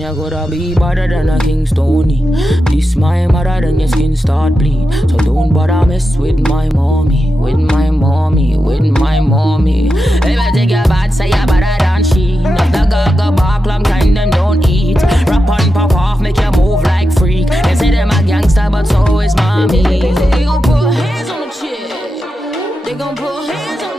You gotta be better than a King Stony. This my mother, then your skin start bleed. So don't bother mess with my mommy, with my mommy, with my mommy. If I take your bad, say you better than she. Not the gaga bark, long time them don't eat. Rap on, pop off, make you move like freak. They say them a gangster, but so is mommy. They gon' put hands on the chick. They gon' put hands on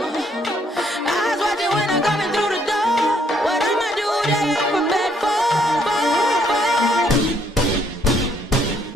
the.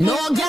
No